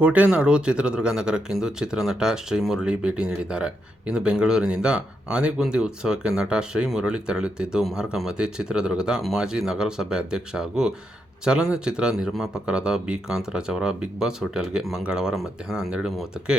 ಕೋಟೆನಾಡು ಚಿತ್ರದುರ್ಗ ನಗರಕ್ಕಿಂದು ಚಿತ್ರನಟ ಶ್ರೀಮುರಳಿ ಭೇಟಿ ನೀಡಿದ್ದಾರೆ. ಇನ್ನು ಬೆಂಗಳೂರಿನಿಂದ ಆನೆಗುಂದಿ ಉತ್ಸವಕ್ಕೆ ನಟ ಶ್ರೀಮುರಳಿ ತೆರಳುತ್ತಿದ್ದು ಮಾರ್ಗ ಚಿತ್ರದುರ್ಗದ ಮಾಜಿ ನಗರಸಭೆ ಅಧ್ಯಕ್ಷ ಹಾಗೂ ಚಲನಚಿತ್ರ ನಿರ್ಮಾಪಕರಾದ ಬಿ. ಕಾಂತರಾಜ್ ಅವರ ಬಿಗ್ ಬಾಸ್ ಹೋಟೆಲ್ಗೆ ಮಂಗಳವಾರ ಮಧ್ಯಾಹ್ನ ಹನ್ನೆರಡು ಮೂವತ್ತಕ್ಕೆ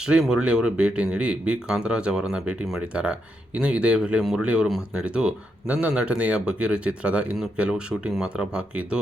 ಶ್ರೀ ಮುರಳಿ ಅವರು ಭೇಟಿ ನೀಡಿ ಬಿ. ಕಾಂತರಾಜ್ ಅವರನ್ನು ಭೇಟಿ ಮಾಡಿದ್ದಾರೆ. ಇನ್ನು ಇದೇ ವೇಳೆ ಮುರಳಿ ಅವರು ಮಾತನಾಡಿದ್ದು, ನನ್ನ ನಟನೆಯ ಬಗೀರ ಚಿತ್ರದ ಇನ್ನು ಕೆಲವು ಶೂಟಿಂಗ್ ಮಾತ್ರ ಬಾಕಿ ಇದ್ದು,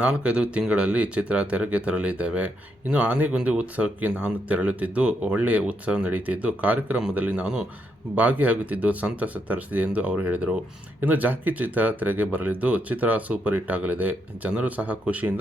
ನಾಲ್ಕೈದು ತಿಂಗಳಲ್ಲಿ ಚಿತ್ರ ತೆರೆಗೆ ತರಲಿದ್ದೇವೆ ಇನ್ನು ಆನೆಗೊಂದಿ ಉತ್ಸವಕ್ಕೆ ನಾನು ತೆರಳುತ್ತಿದ್ದು, ಒಳ್ಳೆಯ ಉತ್ಸವ ನಡೆಯುತ್ತಿದ್ದು, ಕಾರ್ಯಕ್ರಮದಲ್ಲಿ ನಾನು ಭಾಗಿಯಾಗುತ್ತಿದ್ದು ಸಂತಸ ತರಿಸಿದೆ ಎಂದು ಅವರು ಹೇಳಿದರು. ಇನ್ನು ಜಾಕಿ ಚಿತ್ರ ತೆರೆಗೆ ಬರಲಿದ್ದು ಚಿತ್ರ ಸೂಪರ್ ಹಿಟ್ ಆಗಲಿದೆ. ಜನರು ಸಹ ಖುಷಿಯಿಂದ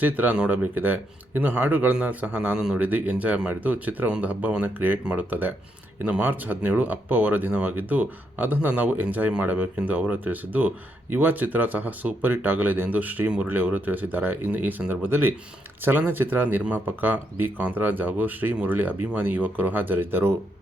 ಚಿತ್ರ ನೋಡಬೇಕಿದೆ. ಇನ್ನು ಹಾಡುಗಳನ್ನು ಸಹ ನಾನು ನೋಡಿದ್ದು, ಎಂಜಾಯ್ ಮಾಡಿದ್ದು ಚಿತ್ರ ಒಂದು ಹಬ್ಬವನ್ನು ಕ್ರಿಯೇಟ್ ಮಾಡುತ್ತದೆ. ಇನ್ನು ಮಾರ್ಚ್ ಹದಿನೇಳು ಅಪ್ಪ ಅವರ ದಿನವಾಗಿದ್ದು, ಅದನ್ನು ನಾವು ಎಂಜಾಯ್ ಮಾಡಬೇಕೆಂದು ಅವರು ತಿಳಿಸಿದ್ದು, ಯುವ ಚಿತ್ರ ಸಹ ಸೂಪರ್ ಹಿಟ್ ಆಗಲಿದೆ ಎಂದು ಶ್ರೀ ಮುರಳಿ ಅವರು ತಿಳಿಸಿದ್ದಾರೆ. ಇನ್ನು ಈ ಸಂದರ್ಭದಲ್ಲಿ ಚಲನಚಿತ್ರ ನಿರ್ಮಾಪಕ ಬಿ. ಕಾಂತರಾಜ್ ಹಾಗೂ ಶ್ರೀ ಮುರಳಿ ಅಭಿಮಾನಿ ಯುವಕರು ಹಾಜರಿದ್ದರು.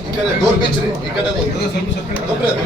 ಈ ಕಡೆ ಡೋರ್ ಈ ಒಬ್ರೇ ಅದು.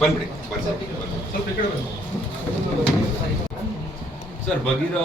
ಬಂದ್ಬಿಡಿ ಸರ್ ಬಗೀರ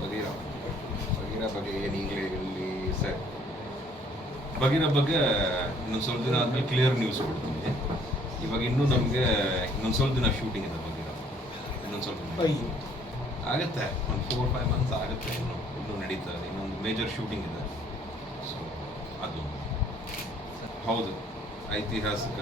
ಬಗೀರ ಬಗೀರ ಬಗ್ಗೆ ಈಗಲೇ ಇಲ್ಲಿ ಸರ್. ಬಗೀರ ಬಗ್ಗೆ ಇನ್ನೊಂದು ಸ್ವಲ್ಪ ದಿನ ಆದ್ಮೇಲೆ ಕ್ಲಿಯರ್ ನ್ಯೂಸ್ ಕೊಡ್ತೀನಿ. ಇವಾಗ ಇನ್ನೂ ನಮಗೆ ಇನ್ನೊಂದು ಸ್ವಲ್ಪ ದಿನ ಶೂಟಿಂಗ್ ಇದೆ ಬಗೀರ ಇನ್ನೊಂದು ಸ್ವಲ್ಪ ದಿನ. ಆಗತ್ತೆ. ಒಂದು ಫೋರ್ ಫೈವ್ ಮಂತ್ಸ್ ಆಗುತ್ತೆ ಇನ್ನು. ಇನ್ನೂ ನಡೀತಾ ಇದೆ. ಇನ್ನೊಂದು ಮೇಜರ್ ಶೂಟಿಂಗ್ ಇದೆ. ಸೊ ಅದು. ಹೌದು. ಐತಿಹಾಸಿಕ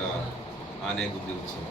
ಆನೆಗುಂದಿ ಉತ್ಸವ.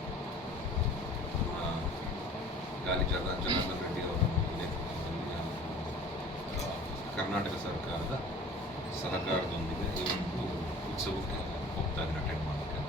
ಗಾಲಿ ಜನ ಜನಾರ್ದನ್ ರೆಡ್ಡಿ ಅವರ ನೇತೃತ್ವದಲ್ಲಿ ಕರ್ನಾಟಕ ಸರ್ಕಾರದ ಸಹಕಾರದೊಂದಿಗೆ ಈ ಒಂದು ಉತ್ಸವಕ್ಕೆ ಹೋಗ್ತಾ ಇದ್ದೀನಿ ಅಟೆಂಡ್ ಮಾಡೋಕ್ಕೆ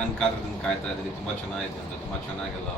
ನಾನು ಕಾದ್ರದಿಂದ ಕಾಯ್ತಾ ಇದ್ದೀನಿ. ತುಂಬ ಚೆನ್ನಾಗಿದೆ ಅಂತ ತುಂಬ ಚೆನ್ನಾಗೆಲ್ಲ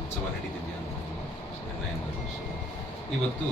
ಉತ್ಸವ ನಡೀತಿದೆಯಾ ಅಂತ ನಿನ್ನೆ ಸೊ ಇವತ್ತು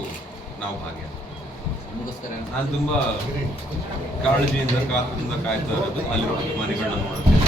ನಾವು ಭಾಗ್ಯ ನಾನು ತುಂಬ ಕಾಳಜಿಯಿಂದ ಕಾತರದಿಂದ ಕಾಯ್ತಾ ಇರೋದು. ಅಲ್ಲಿರೋ ಅಭಿಮಾನಿಗಳನ್ನ ನೋಡ್ತೀನಿ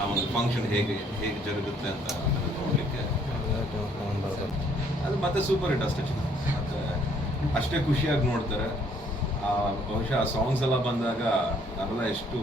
ಆ ಒಂದು ಫಂಕ್ಷನ್ ಹೇಗೆ ಹೇಗೆ ಜರುಗುತ್ತೆ ಅಂತ ಅದನ್ನು ನೋಡಲಿಕ್ಕೆ. ಅದು ಮತ್ತೆ ಸೂಪರ್ ಹಿಟ್ ಅಷ್ಟೇ ಚೆನ್ನಾಗಿ ಮತ್ತೆ ಅಷ್ಟೇ ಖುಷಿಯಾಗಿ ನೋಡ್ತಾರೆ. ಆ ಬಹುಶಃ ಆ ಸಾಂಗ್ಸ್ ಎಲ್ಲ ಬಂದಾಗ ನಾವೆಲ್ಲ ಎಷ್ಟು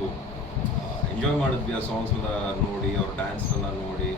ಎಂಜಾಯ್ ಮಾಡಿದ್ವಿ ಆ ಸಾಂಗ್ಸ್ ಎಲ್ಲ ನೋಡಿ ಅವ್ರ ಡ್ಯಾನ್ಸ್ ಎಲ್ಲ ನೋಡಿ.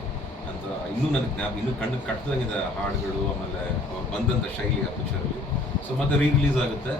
ಅಂತ ಇನ್ನೂ ನನಗೆ ಜ್ಞಾಪ ಇನ್ನೂ ಕಣ್ಣು ಕಟ್ಟದಂಗಿದೆ ಹಾಡುಗಳು ಆಮೇಲೆ ಅವ್ರು ಬಂದಂಥ ಶೈಲಿ ಆ ಪಿಕ್ಚರಲ್ಲಿ ಸೊ ಮತ್ತೆ ರೀ ರಿಲೀಸ್ ಆಗುತ್ತೆ.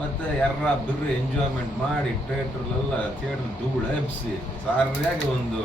ಮತ್ತೆ ಯಾರ ಬಿರ್ರಿ ಎಂಜಾಯ್ಮೆಂಟ್ ಮಾಡಿ ಥಿಯೇಟ್ರಲ್ಲೆಲ್ಲ ಥಿಯೇಟರ್ ಧೂಳು ಎಬ್ಸಿ ಸಾರಿಯಾಗಿ ಒಂದು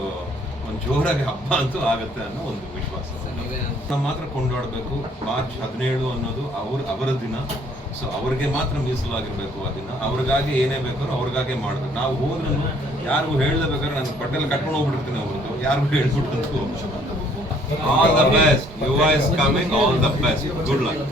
ಒಂದು ಜೋರಾಗಿ ಹಬ್ಬ ಅಂತೂ ಆಗುತ್ತೆ ಅನ್ನೋ ಒಂದು ವಿಶ್ವಾಸ. ನಾವು ಮಾತ್ರ ಕೊಂಡಾಡಬೇಕು. ಮಾರ್ಚ್ ಹದಿನೇಳು ಅನ್ನೋದು ಅವ್ರ ಅವರ ದಿನ. ಸೊ ಅವ್ರಿಗೆ ಮಾತ್ರ ಮೀಸಲಾಗಿರ್ಬೇಕು ಅದನ್ನ ದಿನ. ಅವ್ರಿಗಾಗಿ ಏನೇ ಬೇಕಾದ್ರೂ ಅವ್ರಿಗಾಗೆ ಮಾಡ್ಬೇಕು. ನಾವು ಹೋದ್ರೂ ಯಾರಿಗೂ ಹೇಳಬೇಕಾದ್ರೆ ನಾನು ಪಟ್ಟೆಲ್ಲ ಕಟ್ಕೊಂಡು ಹೋಗ್ಬಿಟ್ಟಿರ್ತೀನಿ ಅವ್ರದ್ದು. ಯಾರಿಗೂ ಹೇಳ್ಬಿಟ್ಟು all the best you coming all the best good luck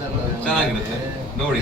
ಚೆನ್ನಾಗಿರುತ್ತೆ. ನೋಡಿ